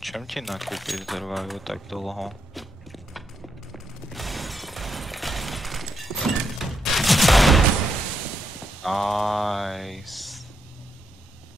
Čem ti nakúpiš zrvajú tak dlho? Aj.